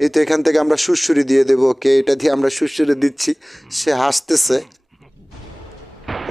এই তো এখান থেকে আমরা সুরসুরি দিয়ে দেবো, ওকে? এটা দিয়ে আমরা সুরসুরি দিচ্ছি। সে হাসতেছে।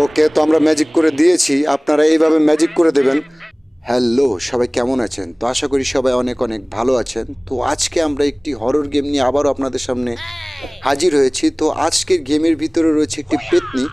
ওকে, তো আমরা ম্যাজিক করে দিয়েছি। আপনারা এইভাবে ম্যাজিক করে দেবেন। হ্যালো সবাই কেমন আছেন? তো আশা করি সবাই অনেক অনেক ভালো আছেন। তো আজকে আমরা একটি হরর গেম নিয়ে আবারও আপনাদের সামনে হাজির হয়েছি। তো আজকের গেমের ভিতরে রয়েছে একটি পেতনি।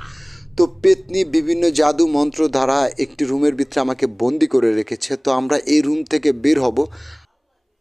তো পেতনি বিভিন্ন জাদু মন্ত্র দ্বারা একটি রুমের ভিতরে আমাকে বন্দি করে রেখেছে। তো আমরা এই রুম থেকে বের হব।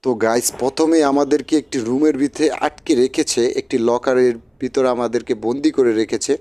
তো গাইস প্রথমে আমাদেরকে একটি রুমের ভিতরে আটকে রেখেছে, একটি লকারের ভিতরে আমাদেরকে বন্দি করে রেখেছে।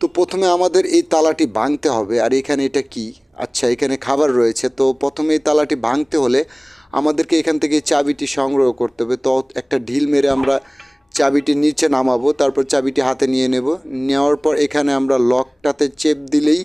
তো প্রথমে আমাদের এই তালাটি ভাঙতে হবে, আর এখানে এটা কি? আচ্ছা এখানে খাবার রয়েছে, তো প্রথমে এই তালাটি ভাঙতে হলে আমাদেরকে এখান থেকে চাবিটি সংগ্রহ করতে হবে। তো একটা ঢিল মেরে আমরা চাবিটি নিচে নামাবো, তারপর চাবিটি হাতে নিয়ে নেব। নেওয়ার পর এখানে আমরা লকটাতে চেপ দিলেই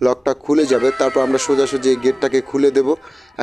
লকটা খুলে যাবে, তারপর আমরা সোজাসুজি এই গেটটাকে খুলে দেব।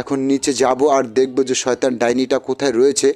এখন নিচে যাব আর দেখব যে শয়তান ডাইনিটা কোথায় রয়েছে।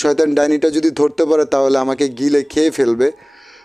শয়তান ডাইনিটা যদি ধরতে পারে তাহলে আমাকে গিলে খেয়ে ফেলবে।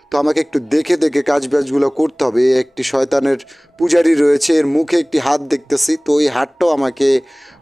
তো আমাকে একটু দেখে দেখে কাজ বাজগুলো করতে হবে। একটি শয়তানের পূজারি রয়েছে, এর মুখে একটি হাত দেখতেছি। তো এই হাতটাও আমাকে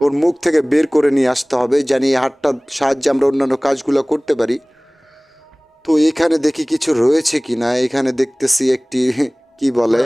ওর মুখ থেকে বের করে নিয়ে আসতে হবে। জানি এই হাতটার সাহায্যে আমরা অন্যান্য কাজগুলো করতে পারি। তো এখানে দেখি কিছু রয়েছে কি না এখানে দেখতেছি একটি, কি বলে?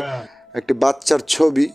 একটি বাচ্চার ছবি,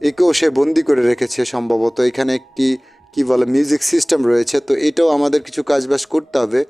একেও সে বন্দি করে রেখেছে সম্ভবত। এখানে একটি, কি বলে মিউজিক সিস্টেম রয়েছে। তো এটাও আমাদের কিছু কাজবাজ করতে হবে।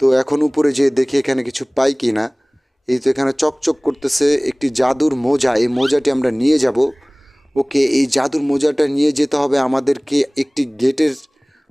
তো এখন উপরে যেয়ে দেখি এখানে কিছু পাই কি না এই তো এখানে চকচক করতেছে একটি জাদুর মোজা। এই মোজাটি আমরা নিয়ে যাব। ওকে, এই জাদুর মোজাটা নিয়ে যেতে হবে আমাদেরকে একটি গেটের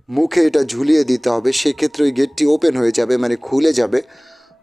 মুখে এটা ঝুলিয়ে দিতে হবে। সেক্ষেত্রে ওই গেটটি ওপেন হয়ে যাবে মানে খুলে যাবে।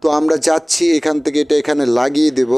তো আমরা যাচ্ছি, এখান থেকে এটা এখানে লাগিয়ে দেব।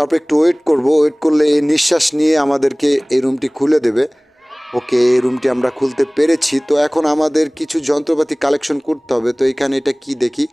তারপর একটু ওয়েট করব ওয়েট করলে এই নিঃশ্বাস নিয়ে আমাদেরকে এই রুমটি খুলে দেবে। ওকে, এই রুমটি আমরা খুলতে পেরেছি। তো এখন আমাদের কিছু যন্ত্রপাতি কালেকশন করতে হবে। তো এখানে এটা কি দেখি?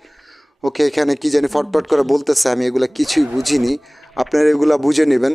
ওকে, এখানে কি জানি ফটফট করে বলতেছে, আমি এগুলা কিছুই বুঝিনি। আপনারা এগুলা বুঝে নেবেন।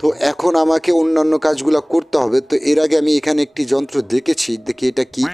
তো এখন আমাকে অন্যান্য কাজগুলো করতে হবে। তো এর আগে আমি এখানে একটি যন্ত্র দেখেছি। দেখি এটা কি?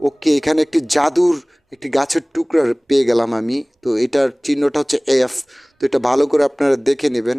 ওকে, এখানে একটি জাদুর একটি গাছের টুকরা পেয়ে গেলাম আমি। তো এটার চিহ্নটা হচ্ছে এফ তো এটা ভালো করে আপনারা দেখে নেবেন।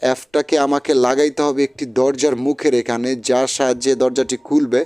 এফটাকে আমাকে লাগাইতে হবে একটি দরজার মুখের এখানে, যার সাহায্যে দরজাটি খুলবে।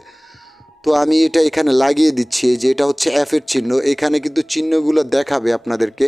তো আমি এটা এখানে লাগিয়ে দিচ্ছি যে এটা হচ্ছে এফের চিহ্ন। এখানে কিন্তু চিহ্নগুলো দেখাবে আপনাদেরকে।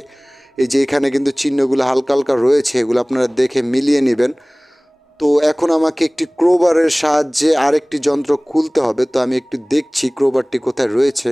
এই যে এখানে কিন্তু চিহ্নগুলো হালকা হালকা রয়েছে, এগুলো আপনারা দেখে মিলিয়ে নেবেন। তো এখন আমাকে একটি ক্রোবারের সাহায্যে আরেকটি যন্ত্র খুলতে হবে। তো আমি একটু দেখছি ক্রোবারটি কোথায় রয়েছে।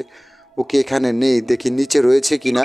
ওকে এখানে নেই, দেখি নিচে রয়েছে কি না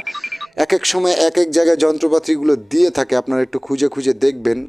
এক এক সময় এক এক জায়গায় যন্ত্রপাতিগুলো দিয়ে থাকে, আপনারা একটু খুঁজে খুঁজে দেখবেন।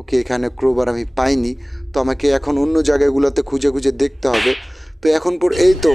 ওকে এখানে ক্রোবার আমি পাইনি, তো আমাকে এখন অন্য জায়গাগুলোতে খুঁজে খুঁজে দেখতে হবে। তো এখন পর এই তো,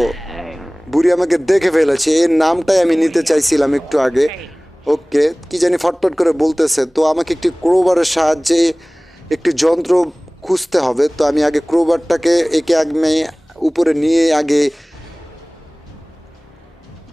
বুড়ি আমাকে দেখে ফেলেছে, এর নামটাই আমি নিতে চাইছিলাম একটু আগে। ওকে, কি জানি ফটফট করে বলতেছে, তো আমাকে একটি ক্রোবারের সাহায্যে একটি যন্ত্র খুঁজতে হবে। তো আমি আগে ক্রোবারটাকে একে আগে উপরে নিয়ে আগে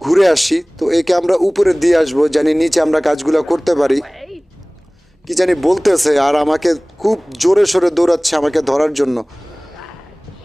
ঘুরে আসি। তো একে আমরা উপরে দিয়ে আসব, জানি নিচে আমরা কাজগুলো করতে পারি। কি জানি বলতেছে আর আমাকে খুব জোরে সোরে দৌড়াচ্ছে আমাকে ধরার জন্য।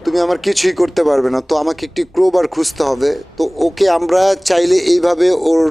তুমি আমার কিছুই করতে পারবে না, তো আমাকে একটি ক্রোবার খুঁজতে হবে। তো ওকে আমরা চাইলে এইভাবে ওর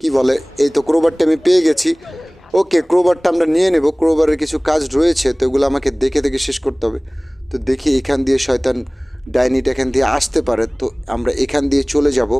কি বলে, এই তো ক্রোবারটা আমি পেয়ে গেছি। ওকে ক্রোবারটা আমরা নিয়ে নেব ক্রোবারের কিছু কাজ রয়েছে, তো এগুলো আমাকে দেখে দেখে শেষ করতে হবে। তো দেখি এখান দিয়ে শয়তান ডাইনিটা এখান দিয়ে আসতে পারে, তো আমরা এখান দিয়ে চলে যাব।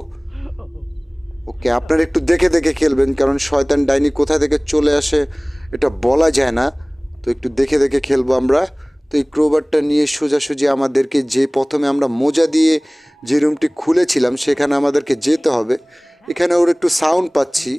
ওকে, আপনারা একটু দেখে দেখে খেলবেন, কারণ শয়তান ডাইনি কোথা থেকে চলে আসে এটা বলা যায় না। তো একটু দেখে দেখে খেলব আমরা। তো এই ক্রোবারটা নিয়ে সোজাসুজি আমাদেরকে যে প্রথমে আমরা মোজা দিয়ে যে রুমটি খুলেছিলাম, সেখানে আমাদেরকে যেতে হবে। এখানে ওর একটু সাউন্ড পাচ্ছি।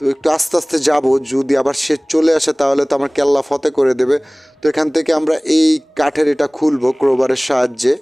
তো একটু আস্তে আস্তে যাব, যদি আবার সে চলে আসে, তাহলে তো আমার কেল্লা ফতে করে দেবে। তো এখান থেকে আমরা এই কাঠের এটা খুলবো ক্রোবারের সাহায্যে।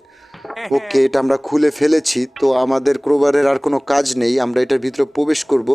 ওকে, এটা আমরা খুলে ফেলেছি, তো আমাদের ক্রোবারের আর কোনো কাজ নেই, আমরা এটার ভিতরে প্রবেশ করব।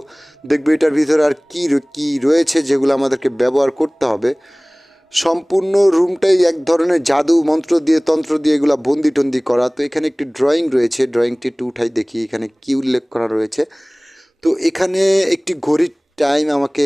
দেখব এটার ভিতরে আর কি কি রয়েছে যেগুলো আমাদেরকে ব্যবহার করতে হবে। সম্পূর্ণ রুমটাই এক ধরনের জাদু মন্ত্র দিয়ে, তন্ত্র দিয়ে এগুলো বন্দি টন্দি করা। তো এখানে একটি ড্রয়িং রয়েছে ড্রয়িংটি একটু উঠাই দেখি, এখানে কি উল্লেখ করা রয়েছে। তো এখানে একটি ঘড়ির টাইম আমাকে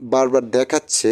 বারবার দেখাচ্ছে।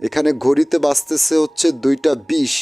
এখানে ঘড়িতে বাঁচতেছে হচ্ছে দুইটা বিশ।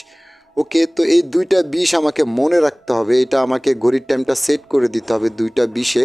ওকে, তো এই দুইটা বিষ আমাকে মনে রাখতে হবে। এটা আমাকে ঘড়ির টাইমটা সেট করে দিতে হবে দুইটা বিশে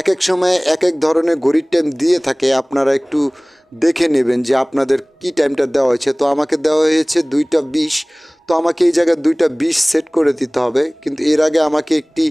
এক এক সময় এক এক ধরনের ঘড়ির টাইম দিয়ে থাকে। আপনারা একটু দেখে নেবেন যে আপনাদের কি টাইমটা দেওয়া হয়েছে। তো আমাকে দেওয়া হয়েছে দুইটা বিশ তো আমাকে এই জায়গায় দুইটা বিষ সেট করে দিতে হবে। কিন্তু এর আগে আমাকে একটি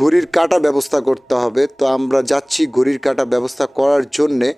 ঘড়ির কাটা ব্যবস্থা করতে হবে। তো আমরা যাচ্ছি ঘড়ির কাটা ব্যবস্থা করার জন্যে।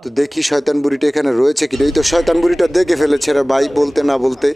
তো দেখি শয়তান বুড়িটা এখানে রয়েছে কি এই তো শয়তান বুড়িটা দেখে ফেলেছে রে ভাই, বলতে না বলতে।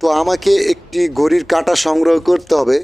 তো আমাকে একটি ঘড়ির কাটা সংগ্রহ করতে হবে।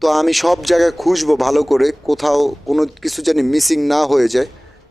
তো আমি সব জায়গায় খুঁজবো ভালো করে, কোথাও কোনো কিছু জানি মিসিং না হয়ে যায়।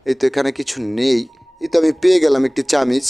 এই তো এখানে কিছু নেই। এই তো আমি পেয়ে গেলাম একটি চামিচ।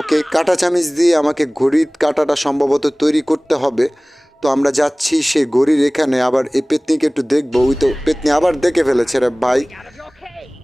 ওকে, কাটা চামিচ দিয়ে আমাকে ঘড়ির কাটাটা সম্ভবত তৈরি করতে হবে। তো আমরা যাচ্ছি সেই ঘড়ির এখানে, আবার এই পেতনিকে একটু দেখব। ওই তো পেতনি আবার দেখে ফেলেছে রে ভাই।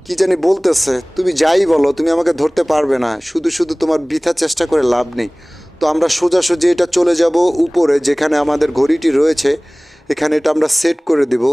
কি জানি বলতেছে, তুমি যাই বলো, তুমি আমাকে ধরতে পারবে না। শুধু শুধু তোমার বৃথা চেষ্টা করে লাভ নেই। তো আমরা সোজাসুজি এটা চলে যাব উপরে, যেখানে আমাদের ঘড়িটি রয়েছে। এখানে এটা আমরা সেট করে দিব।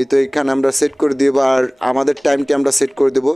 এই তো এখানে আমরা সেট করে দিব আর আমাদের টাইমটি আমরা সেট করে দেব।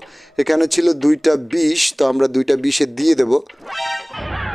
এখানে ছিল দুইটা বিশ, তো আমরা দুইটা বিশে দিয়ে দেব।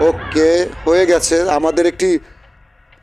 ওকে হয়ে গেছে। আমাদের একটি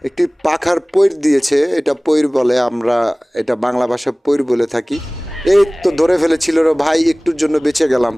একটি পাখার পৈর দিয়েছে। এটা পৈর বলে আমরা, এটা বাংলা ভাষা পৈর বলে থাকি। এই তো ধরে ফেলেছিল রে ভাই, একটুর জন্য বেঁচে গেলাম।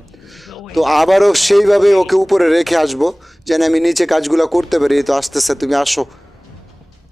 তো আবারও সেইভাবে ওকে উপরে রেখে আসব। যেন আমি নিচে কাজগুলো করতে পারি, এই তো আসতেছে, তুমি আসো।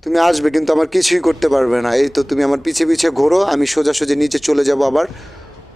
তুমি আসবে কিন্তু আমার কিছুই করতে পারবে না। এই তো তুমি আমার পিছে পিছে ঘোরো, আমি সোজাসুজি নিচে চলে যাব আবার।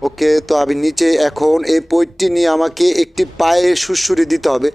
ওকে, তো আমি নিচে এখন এই পৈটটি নিয়ে আমাকে একটি পায়ে সুরসুরি দিতে হবে।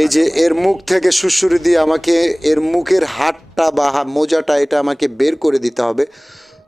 এই যে এর মুখ থেকে সুরসুরি দিয়ে আমাকে এর মুখের হাতটা বা মোজাটা এটা আমাকে বের করে দিতে হবে।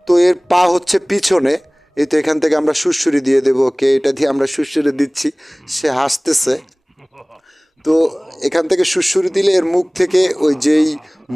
তো এর পা হচ্ছে পিছনে। এই তো এখান থেকে আমরা সুরসুরি দিয়ে দেবো। ওকে, এটা দিয়ে আমরা সুরসুরি দিচ্ছি। সে হাসতেছে। তো এখান থেকে সুরসুরি দিলে এর মুখ থেকে ওই যেই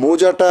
মোজাটা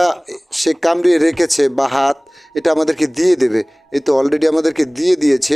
সে কামড়িয়ে রেখেছে বা হাত, এটা আমাদেরকে দিয়ে দেবে। এই তো অলরেডি আমাদেরকে দিয়ে দিয়েছে।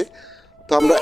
তো আমরা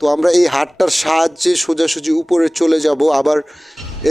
তো আমরা এই হাতটার সাহায্যে সোজাসুজি উপরে চলে যাব। আবার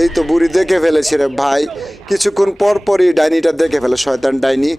এই তো বুড়ি দেখে ফেলেছে রে ভাই। কিছুক্ষণ পর পরই ডাইনিটা দেখে ফেলে, শয়তান ডাইনি।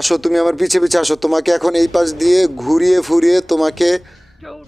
আসো, তুমি আমার পিছে পিছে আসো। তোমাকে এখন এই পাশ দিয়ে ঘুরিয়ে ফুরিয়ে তোমাকে,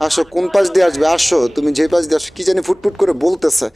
আসো, কোন পাশ দিয়ে আসবে? আসো, তুমি যে পাশ দিয়ে আসো, কী জানি ফুটফুট করে বলতেছে।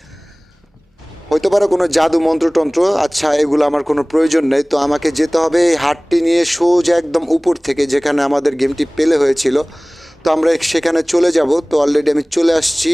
হয়তো পারে কোনো জাদু মন্ত্রতন্ত্র আচ্ছা এগুলো আমার কোনো প্রয়োজন নেই, তো আমাকে যেতে হবে এই হাটটি নিয়ে সোজা একদম উপর থেকে যেখানে আমাদের গেমটি পেলে হয়েছিল। তো আমরা সেখানে চলে যাব, তো অলরেডি আমি চলে আসছি।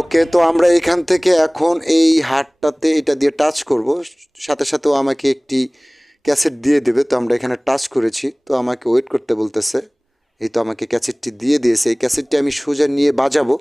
ওকে, তো আমরা এখান থেকে এখন এই হাটটাতে এটা দিয়ে টাচ করব, সাথে সাথেও আমাকে একটি ক্যাসেট দিয়ে দেবে, তো আমরা এখানে টাচ করেছি। তো আমাকে ওয়েট করতে বলতেছে, এই তো আমাকে ক্যাসেটটি দিয়ে দিয়েছে, এই ক্যাসেটটি আমি সোজা নিয়ে বাজাবো।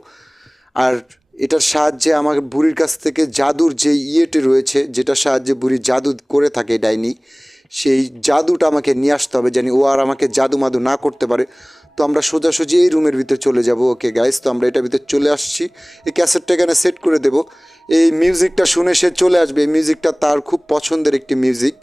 আর এটার সাহায্যে আমার বুড়ির কাছ থেকে জাদুর যে ইয়েটি রয়েছে, যেটার সাহায্যে বুড়ি জাদু করে থাকে ডাইনি, সেই জাদুটা আমাকে নিয়ে আসতে হবে, জানি ও আর আমাকে জাদু মাদু না করতে পারে। তো আমরা সোজাসুজি এই রুমের ভিতরে চলে যাব। ওকে গাইস তো আমরা এটার ভিতরে চলে আসছি। এই ক্যাসেটটা এখানে সেট করে দেব। এই মিউজিকটা শুনে সে চলে আসবে। এই মিউজিকটা তার খুব পছন্দের একটি মিউজিক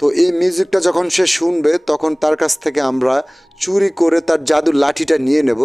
তো এই মিউজিকটা যখন সে শুনবে, তখন তার কাছ থেকে আমরা চুরি করে তার জাদুর লাঠিটা নিয়ে নেব।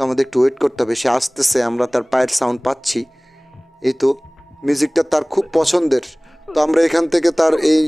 তো আমাদের একটু ওয়েট করতে হবে। সে আসতেছে, আমরা তার পায়ের সাউন্ড পাচ্ছি। এই তো মিউজিকটা তার খুব পছন্দের। তো আমরা এখান থেকে তার এই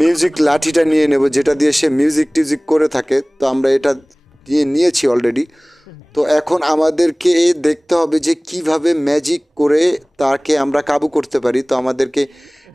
মিউজিক লাঠিটা নিয়ে নেব, যেটা দিয়ে সে মিউজিক টিউজিক করে থাকে। তো আমরা এটা দিয়ে নিয়েছি অলরেডি তো এখন আমাদেরকে দেখতে হবে যে কীভাবে ম্যাজিক করে তাকে আমরা কাবু করতে পারি। তো আমাদেরকে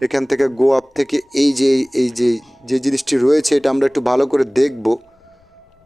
এখান থেকে গো আপ থেকে এই যে এই যে যে জিনিসটি রয়েছে, এটা আমরা একটু ভালো করে দেখব।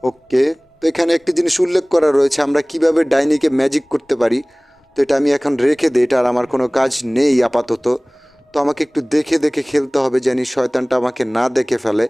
ওকে তো এখানে একটি জিনিস উল্লেখ করা রয়েছে, আমরা কীভাবে ডাইনিকে ম্যাজিক করতে পারি? তো এটা আমি এখন রেখে দিই, এটা আর আমার কোনো কাজ নেই আপাতত। তো আমাকে একটু দেখে দেখে খেলতে হবে জানি শয়তানটা আমাকে না দেখে ফেলে।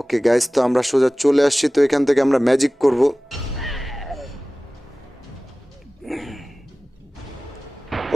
ওকে গাইজ তো আমরা সোজা চলে আসছি, তো এখান থেকে আমরা ম্যাজিক করব।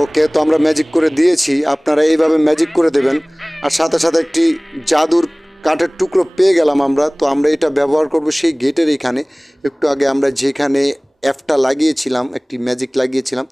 ওকে তো আমরা ম্যাজিক করে দিয়েছি, আপনারা এইভাবে ম্যাজিক করে দেবেন। আর সাথে সাথে একটি জাদুর কাঠের টুকরো পেয়ে গেলাম আমরা, তো আমরা এটা ব্যবহার করব সেই গেটের এখানে। একটু আগে আমরা যেখানে অ্যাপটা লাগিয়েছিলাম, একটি ম্যাজিক লাগিয়েছিলাম,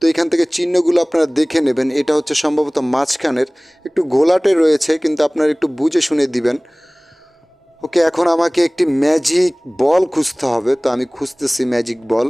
তো এখান থেকে চিহ্নগুলো আপনারা দেখে নেবেন। এটা হচ্ছে সম্ভবত মাঝখানের, একটু ঘোলাটে রয়েছে, কিন্তু আপনারা একটু বুঝে শুনে দিবেন। ওকে, এখন আমাকে একটি ম্যাজিক বল খুঁজতে হবে, তো আমি খুঁজতেছি ম্যাজিক বল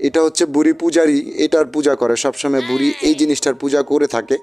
এটা হচ্ছে বুড়ি পূজারি, এটার পূজা করে, সবসময় বুড়ি এই জিনিসটার পূজা করে থাকে।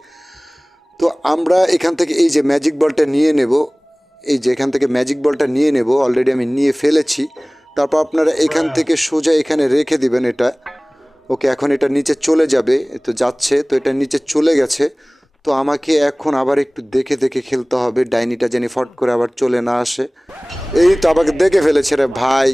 তো আমরা এখান থেকে এই যে ম্যাজিক বলটা নিয়ে নেব এই যে এখান থেকে ম্যাজিক বলটা নিয়ে নেব অলরেডি আমি নিয়ে ফেলেছি। তারপর আপনারা এখান থেকে সোজা এখানে রেখে দিবেন এটা। ওকে, এখন এটা নিচে চলে যাবে তো যাচ্ছে, তো এটা নিচে চলে গেছে। তো আমাকে এখন আবার একটু দেখে দেখে খেলতে হবে, ডাইনিটা যেন ফট করে আবার চলে না আসে। এই তো আমাকে দেখে ফেলেছে রে ভাই।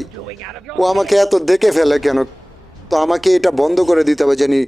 ও আমাকে এত দেখে ফেলে কেন? তো আমাকে এটা বন্ধ করে দিতে হবে জানি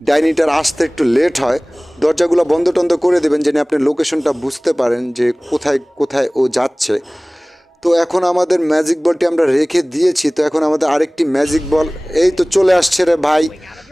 ডাইনিটার আসতে একটু লেট হয়, দরজাগুলো বন্ধ টন্ধ করে দেবেন যেন আপনি লোকেশনটা বুঝতে পারেন যে কোথায় কোথায় ও যাচ্ছে। তো এখন আমাদের ম্যাজিক বলটি আমরা রেখে দিয়েছি, তো এখন আমাদের আরেকটি ম্যাজিক বল। এই তো চলে আসছে রে ভাই।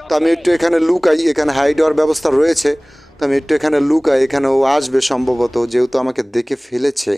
তো আমি একটু এখানে লুকাই, এখানে হাইড হওয়ার ব্যবস্থা রয়েছে। তো আমি একটু এখানে লুকাই, এখানে ও আসবে সম্ভবত, যেহেতু আমাকে দেখে ফেলেছে।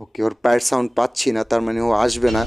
ওকে, ওর পায়ের সাউন্ড পাচ্ছি না, তার মানে ও আসবে না।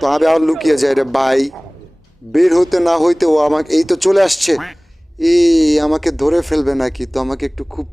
তো আমি আবার লুকিয়ে যাই রে ভাই। বের হতে না হইতে ও আমাকে এই তো চলে আসছে। এই আমাকে ধরে ফেলবে নাকি? তো আমাকে একটু খুব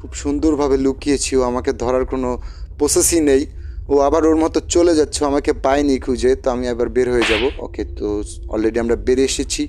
খুব সুন্দরভাবে লুকিয়েছি। ও আমাকে ধরার কোনো প্রসেসই নেই। ও আবার ওর মতো চলে যাচ্ছে। আমাকে পায়নি খুঁজে। তো আমি আবার বের হয়ে যাব। ওকে, তো অলরেডি আমরা বের এসেছি।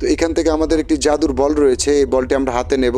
তো এখান থেকে আমাদের একটি জাদুর বল রয়েছে। এই বলটি আমরা হাতে নেব।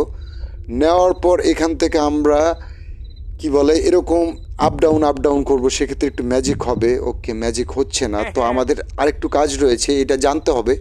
নেওয়ার পর এখান থেকে আমরা কি বলে? এরকম আপ ডাউন আপ ডাউন করব সেক্ষেত্রে একটু ম্যাজিক হবে। ওকে ম্যাজিক হচ্ছে না। তো আমাদের আরেকটু কাজ রয়েছে এটা জানতে হবে।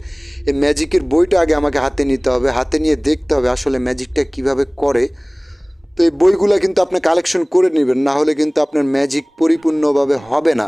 এই ম্যাজিকের বইটা আগে আমাকে হাতে নিতে হবে হাতে নিয়ে দেখতে হবে আসলে ম্যাজিকটা কীভাবে করে। তো এই বইগুলো কিন্তু আপনি কালেকশন করে নেবেন না হলে কিন্তু আপনার ম্যাজিক পরিপূর্ণভাবে হবে না।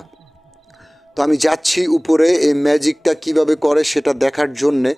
তো আমি যাচ্ছি উপরে এই ম্যাজিকটা কীভাবে করে সেটা দেখার জন্যে।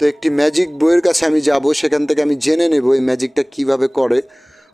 তো একটি ম্যাজিক বইয়ের কাছে আমি যাব সেখান থেকে আমি জেনে নেব এই ম্যাজিকটা কীভাবে করে।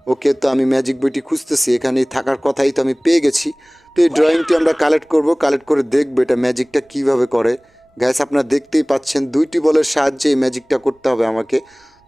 ওকে তো আমি ম্যাজিক বইটি খুঁজতেছি এখানে থাকার কথাই তো আমি পেয়ে গেছি। তো এই ড্রয়িংটি আমরা কালেক্ট করব কালেক্ট করে দেখব এটা ম্যাজিকটা কীভাবে করে। গ্যাস আপনারা দেখতেই পাচ্ছেন, দুইটি বলের সাহায্যে এই ম্যাজিকটা করতে হবে আমাকে।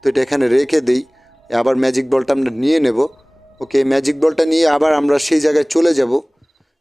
তো এটা এখানে রেখে দিই, আবার ম্যাজিক বলটা আমরা নিয়ে নেব। ওকে ম্যাজিক বলটা নিয়ে আবার আমরা সেই জায়গায় চলে যাব,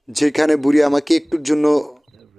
যেখানে বুড়ি আমাকে একটুর জন্য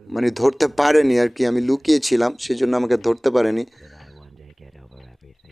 মানে ধরতে পারেনি আর কি, আমি লুকিয়েছিলাম সেই জন্য আমাকে ধরতে পারেনি।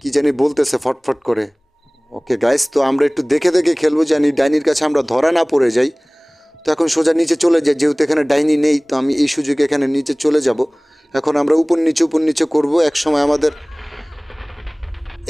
কি জানি বলতেছে ফটফট করে। ওকে গাইস তো আমরা একটু দেখে দেখে খেলব, জানি ডাইনির কাছে আমরা ধরা না পড়ে যাই। তো এখন সোজা নিচে চলে যাই, যেহেতু এখানে ডাইনি নেই, তো আমি এই সুযোগে এখানে নিচে চলে যাব। এখন আমরা উপর নিচে উপর নিচে করব, এক সময় আমাদের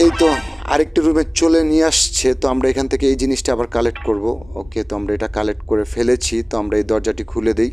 এই তো আরেকটি রুমে চলে নিয়ে আসছে, তো আমরা এখান থেকে এই জিনিসটা আবার কালেক্ট করব। ওকে তো আমরা এটা কালেক্ট করে ফেলেছি, তো আমরা এই দরজাটি খুলে দিই।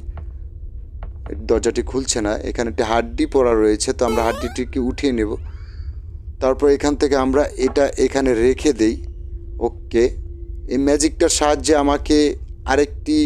দরজাটি খুলছে না, এখানে একটি হাড্ডি পড়া রয়েছে, তো আমরা হাড্ডিটিকে উঠিয়ে নেব। তারপর এখান থেকে আমরা এটা এখানে রেখে দেই। ওকে। এই ম্যাজিকটার সাহায্যে আমাকে আরেকটি,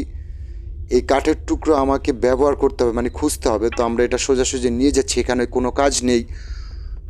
এই কাঠের টুকরো আমাকে ব্যবহার করতে হবে মানে খুঁজতে হবে। তো আমরা এটা সোজাসুজি নিয়ে যাচ্ছি, এখানে কোনো কাজ নেই।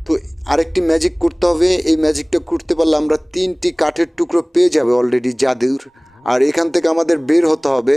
তো আরেকটি ম্যাজিক করতে হবে। এই ম্যাজিকটা করতে পারলে আমরা তিনটি কাঠের টুকরো পেয়ে যাবে অলরেডি জাদুর। আর এখান থেকে আমাদের বের হতে হবে।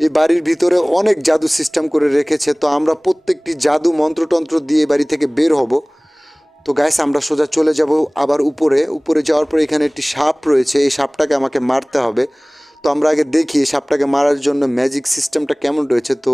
এই বাড়ির ভিতরে অনেক জাদু সিস্টেম করে রেখেছে। তো আমরা প্রত্যেকটি জাদু মন্ত্রতন্ত্র দিয়ে বাড়ি থেকে বের হব। তো গ্যাস আমরা সোজা চলে যাব আবার উপরে। উপরে যাওয়ার পর এখানে একটি সাপ রয়েছে। এই সাপটাকে আমাকে মারতে হবে। তো আমরা আগে দেখি সাপটাকে মারার জন্য ম্যাজিক সিস্টেমটা কেমন রয়েছে। তো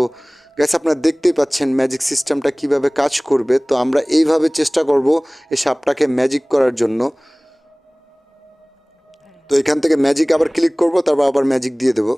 গ্যাস আপনারা দেখতেই পাচ্ছেন ম্যাজিক সিস্টেমটা কীভাবে কাজ করবে। তো আমরা এইভাবে চেষ্টা করব এই সাপটাকে ম্যাজিক করার জন্য। তো এখান থেকে ম্যাজিক আবার ক্লিক করব, তারপর আবার ম্যাজিক দিয়ে দেবো।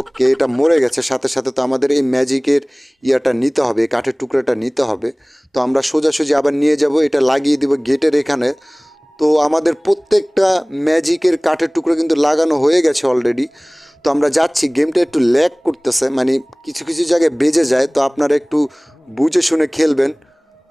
ওকে এটা মরে গেছে। সাথে সাথে তো আমাদের এই ম্যাজিকের ইয়াটা নিতে হবে কাঠের টুকরোটা নিতে হবে। তো আমরা সোজাসুজি আবার নিয়ে যাব, এটা লাগিয়ে দিব গেটের এখানে। তো আমাদের প্রত্যেকটা ম্যাজিকের কাঠের টুকরো কিন্তু লাগানো হয়ে গেছে অলরেডি তো আমরা যাচ্ছি, গেমটা একটু ল্যাক করতেছে মানে কিছু কিছু জায়গায় বেজে যায়, তো আপনারা একটু বুঝে শুনে খেলবেন।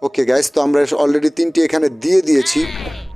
ওকে গ্যাস তো আমরা অলরেডি তিনটি এখানে দিয়ে দিয়েছি।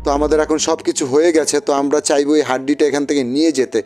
তো আমাদের এখন সব কিছু হয়ে গেছে, তো আমরা চাইব এই হাড্ডিটা এখান থেকে নিয়ে যেতে।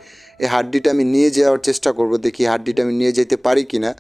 এই হাড্ডিটা আমি নিয়ে যাওয়ার চেষ্টা করব, দেখি হাড্ডিটা আমি নিয়ে যেতে পারি কি না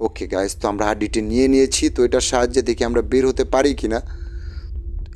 ওকে গাইস তো আমরা হাড্ডিটি নিয়ে নিয়েছি তো এটার সাহায্যে দেখি আমরা বের হতে পারি কি না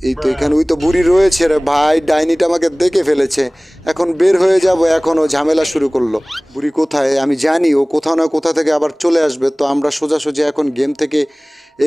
এই তো এখানে ওই তো বুড়ি রয়েছে রে ভাই ডাইনিটা আমাকে দেখে ফেলেছে। এখন বের হয়ে যাব এখন ও ঝামেলা শুরু করল। বুড়ি কোথায়? আমি জানি ও কোথাও না কোথা থেকে আবার চলে আসবে তো আমরা সোজাসুজি এখন গেম থেকে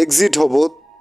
এক্সিট হব।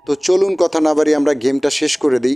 তো চলুন কথা না বাড়ি আমরা গেমটা শেষ করে দিই।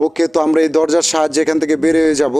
ওকে তো আমরা এই দরজার সাহায্যে এখান থেকে বের হয়ে যাব।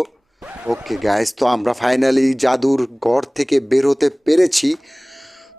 ওকে গাইস তো আমরা ফাইনালি জাদুর ঘর থেকে বের হতে পেরেছি।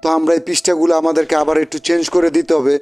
তো আমরা এই পৃষ্ঠাগুলো আমাদেরকে আবার একটু চেঞ্জ করে দিতে হবে।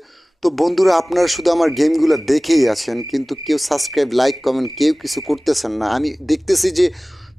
তো বন্ধুরা, আপনারা শুধু আমার গেমগুলো দেখেই আছেন, কিন্তু কেউ সাবস্ক্রাইব লাইক কমেন্ট কেউ কিছু করতেছেন না। আমি দেখতেছি যে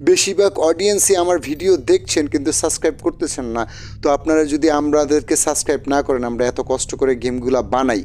বেশিরভাগ অডিয়েন্সই আমার ভিডিও দেখছেন, কিন্তু সাবস্ক্রাইব করতেছেন না। তো আপনারা যদি আমাদেরকে সাবস্ক্রাইব না করেন, আমরা এত কষ্ট করে গেমগুলো বানাই।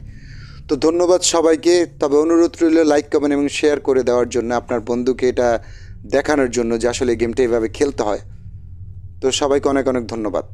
তো ধন্যবাদ সবাইকে। তবে অনুরোধ রইল লাইক কমেন্ট এবং শেয়ার করে দেওয়ার জন্য আপনার বন্ধুকে এটা দেখানোর জন্য যে আসলে গেমটা এভাবে খেলতে হয়। তো সবাইকে অনেক অনেক ধন্যবাদ।